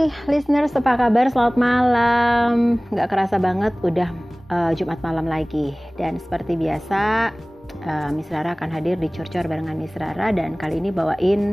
Hai listeners, apa kabar? Selamat malam. Gak kerasa banget udah uh, Jumat malam lagi. Dan seperti biasa, uh, Miss Rara akan hadir di Curcor barengan Miss Rara dan kali ini bawain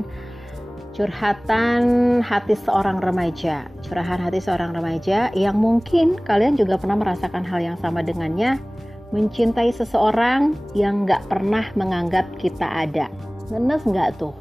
curhatan hati seorang remaja. Curahan hati seorang remaja yang mungkin kalian juga pernah merasakan hal yang sama dengannya. Mencintai seseorang yang gak pernah menganggap kita ada. Ngenes gak tuh?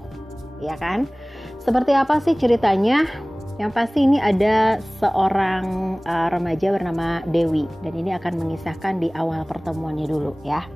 Ya kan? Seperti apa sih ceritanya? Yang pasti ini ada seorang uh, remaja bernama Dewi dan ini akan mengisahkan di awal pertemuannya dulu ya.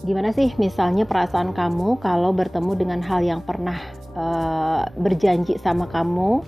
Gimana sih misalnya perasaan kamu kalau bertemu dengan hal yang pernah uh, berjanji sama kamu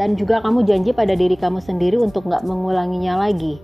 dan juga kamu janji pada diri kamu sendiri untuk nggak mengulanginya lagi.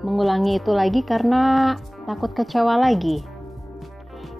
Mengulangi itu lagi karena takut kecewa lagi.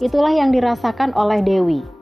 Itulah yang dirasakan oleh Dewi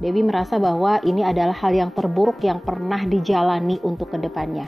Dewi merasa bahwa ini adalah hal yang terburuk yang pernah dijalani untuk ke depannya.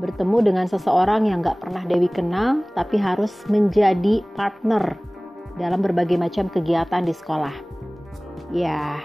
Bertemu dengan seseorang yang gak pernah Dewi kenal, tapi harus menjadi partner dalam berbagai macam kegiatan di sekolah. Ya,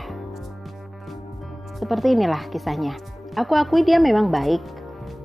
seperti inilah kisahnya. Aku akui dia memang baik,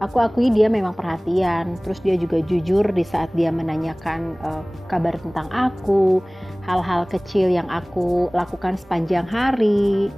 aku akui dia memang perhatian terus dia juga jujur di saat dia menanyakan uh, kabar tentang aku hal-hal kecil yang aku lakukan sepanjang hari.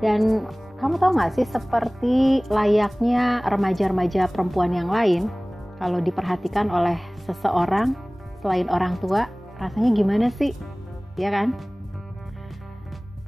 Dan kamu tahu gak sih seperti layaknya remaja-remaja perempuan yang lain, kalau diperhatikan oleh seseorang selain orang tua, rasanya gimana sih? Ya kan?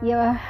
Ya,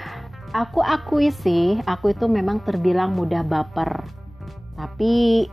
aku akui sih, aku itu memang terbilang mudah baper. Tapi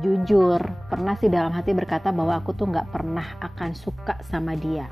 jujur, pernah sih dalam hati berkata bahwa aku tuh gak pernah akan suka sama dia.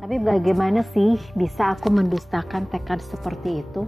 Tapi bagaimana sih bisa aku mendustakan tekad seperti itu?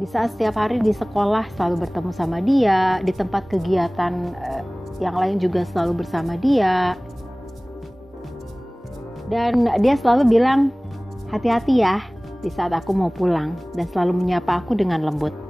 Di saat setiap hari di sekolah selalu bertemu sama dia, di tempat kegiatan eh, yang lain juga selalu bersama dia. Dan dia selalu bilang, hati-hati ya di saat aku mau pulang dan selalu menyapa aku dengan lembut.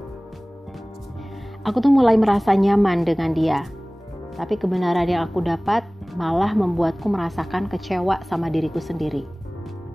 Aku tuh mulai merasa nyaman dengan dia. Tapi kebenaran yang aku dapat malah membuatku merasakan kecewa sama diriku sendiri.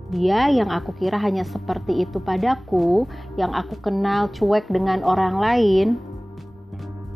Dia yang aku kira hanya seperti itu padaku, yang aku kenal cuek dengan orang lain.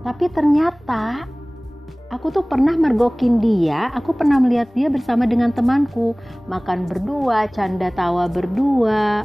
Tapi ternyata aku tuh pernah mergokin dia, aku pernah melihat dia bersama dengan temanku, makan berdua, canda tawa berdua,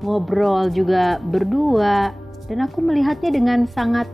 ngobrol juga berdua, dan aku melihatnya dengan sangat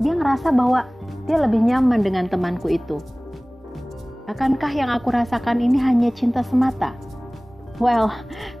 dia ngerasa bahwa dia lebih nyaman dengan temanku itu. Akankah yang aku rasakan ini hanya cinta semata? Well,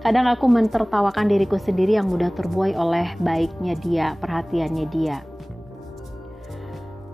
kadang aku mentertawakan diriku sendiri yang mudah terbuai oleh baiknya dia, perhatiannya dia.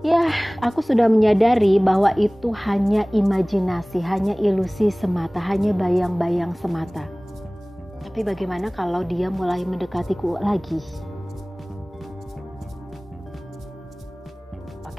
Ya, aku sudah menyadari bahwa itu hanya imajinasi, hanya ilusi semata, hanya bayang-bayang semata. Tapi bagaimana kalau dia mulai mendekatiku lagi?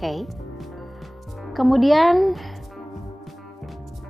Okay. Kemudian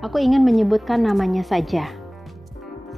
aku ingin menyebutkan namanya saja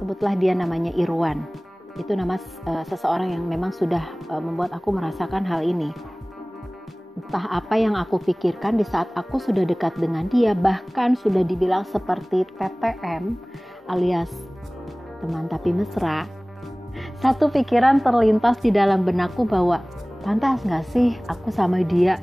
sebutlah dia namanya Irwan. Itu nama uh, seseorang yang memang sudah uh, membuat aku merasakan hal ini. Entah apa yang aku pikirkan di saat aku sudah dekat dengan dia, bahkan sudah dibilang seperti TTM alias teman tapi mesra. Satu pikiran terlintas di dalam benakku bahwa pantas gak sih aku sama dia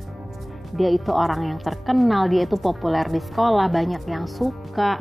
dia itu orang yang terkenal, dia itu populer di sekolah, banyak yang suka,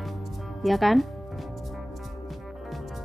ya kan?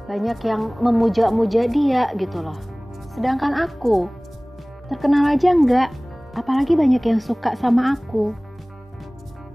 banyak yang memuja-muja dia gitu loh. Sedangkan aku terkenal aja enggak, apalagi banyak yang suka sama aku.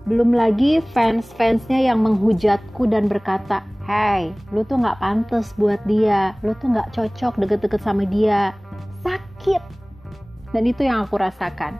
Belum lagi fans-fansnya yang menghujatku dan berkata, Hey, lu tuh nggak pantas buat dia, lu tuh nggak cocok deket-deket sama dia. Sakit. Dan itu yang aku rasakan.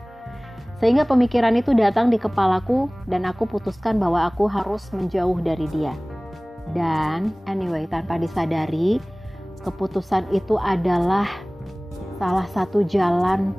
Sehingga pemikiran itu datang di kepalaku dan aku putuskan bahwa aku harus menjauh dari dia. Dan anyway, tanpa disadari, keputusan itu adalah salah satu jalan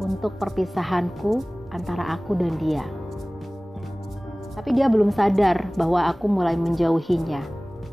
untuk perpisahanku antara aku dan dia. Tapi dia belum sadar bahwa aku mulai menjauhinya.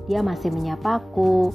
Dia masih menyapaku,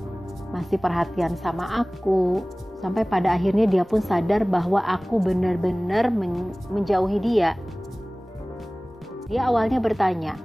masih perhatian sama aku, sampai pada akhirnya dia pun sadar bahwa aku benar-benar men menjauhi dia. Dia awalnya bertanya,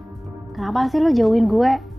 "Kenapa sih lo jauhin gue?"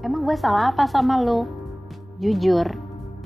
emang gue salah apa sama lo? Jujur,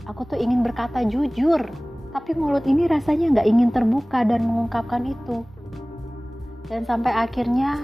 aku tuh ingin berkata jujur, Tapi mulut ini rasanya nggak ingin terbuka dan mengungkapkan itu. Dan sampai akhirnya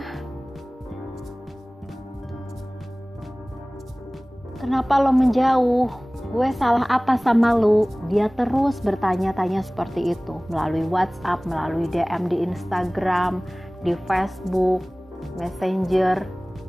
Kenapa lo menjauh? Gue salah apa sama lo? Dia terus bertanya-tanya seperti itu melalui WhatsApp, melalui DM di Instagram, di Facebook, Messenger,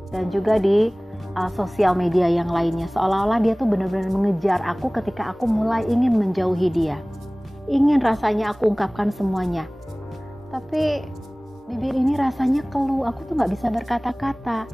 dan juga di uh, sosial media yang lainnya. Seolah-olah dia tuh benar-benar mengejar aku ketika aku mulai ingin menjauhi dia. Ingin rasanya aku ungkapkan semuanya. Tapi bibir ini rasanya keluh, aku tuh gak bisa berkata-kata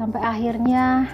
Sampai akhirnya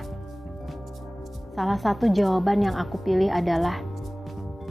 salah satu jawaban yang aku pilih adalah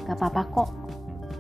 gak apa-apa kok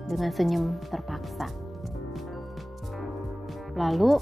dengan senyum terpaksa. Lalu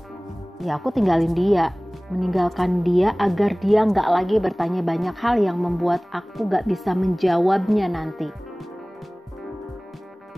ya aku tinggalin dia, meninggalkan dia agar dia nggak lagi bertanya banyak hal yang membuat aku gak bisa menjawabnya nanti.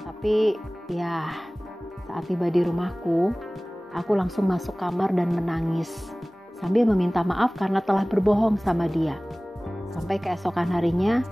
Tapi ya saat tiba di rumahku, aku langsung masuk kamar dan menangis sambil meminta maaf karena telah berbohong sama dia. Sampai keesokan harinya,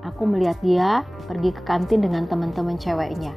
aku melihat dia pergi ke kantin dengan teman-teman ceweknya.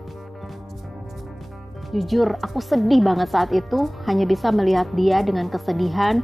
Jujur, aku sedih banget saat itu, hanya bisa melihat dia dengan kesedihan,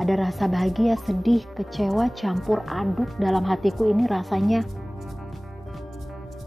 ada rasa bahagia, sedih, kecewa, campur aduk dalam hatiku ini rasanya.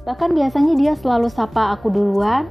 Bahkan biasanya dia selalu sapa aku duluan,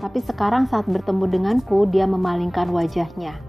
tapi sekarang saat bertemu denganku, dia memalingkan wajahnya.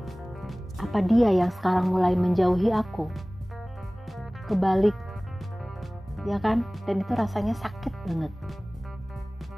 Apa dia yang sekarang mulai menjauhi aku? Kebalik, ya kan? Dan itu rasanya sakit banget.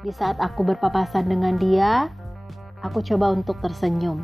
Di saat aku berpapasan dengan dia, aku coba untuk tersenyum.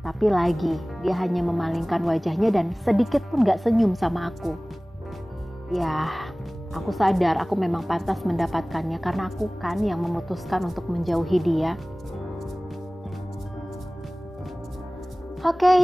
Tapi lagi, dia hanya memalingkan wajahnya dan sedikit pun gak senyum sama aku. Ya, aku sadar aku memang pantas mendapatkannya karena aku kan yang memutuskan untuk menjauhi dia. Oke, okay.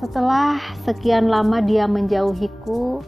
Setelah sekian lama dia menjauhiku,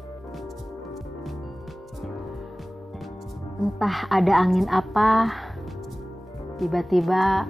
entah ada angin apa, tiba-tiba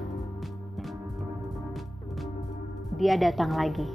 dia datang lagi,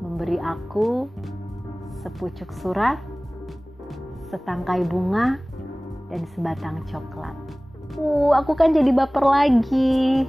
memberi aku sepucuk surat, setangkai bunga, dan sebatang coklat. Uh, aku kan jadi baper lagi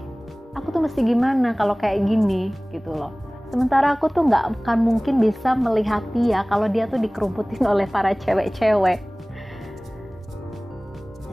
aku tuh mesti gimana kalau kayak gini gitu loh sementara aku tuh nggak akan mungkin bisa melihat dia kalau dia tuh dikerubutin oleh para cewek-cewek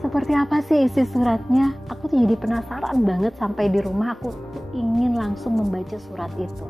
seperti apa sih isi suratnya aku tuh jadi penasaran banget sampai di rumah aku tuh ingin langsung membaca surat itu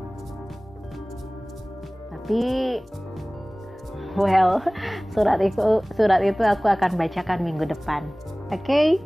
tapi well surat itu surat itu aku akan bacakan minggu depan oke okay?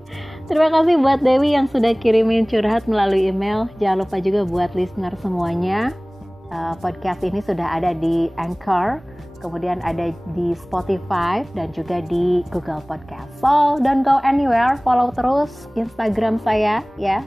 Terima kasih buat Dewi yang sudah kirimin curhat melalui email. Jangan lupa juga buat listener semuanya. Uh, podcast ini sudah ada di Anchor, kemudian ada di Spotify dan juga di Google Podcast. So, don't go anywhere, follow terus Instagram saya ya.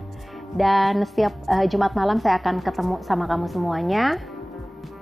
Dan setiap uh, Jumat malam saya akan ketemu sama kamu semuanya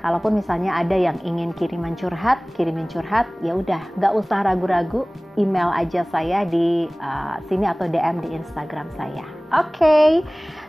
kalaupun misalnya ada yang ingin kiriman curhat, kirimin curhat, ya udah, nggak usah ragu-ragu, email aja saya di uh, sini atau DM di Instagram saya. Oke, okay.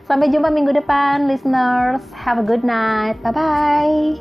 sampai jumpa minggu depan, listeners. Have a good night. Bye bye.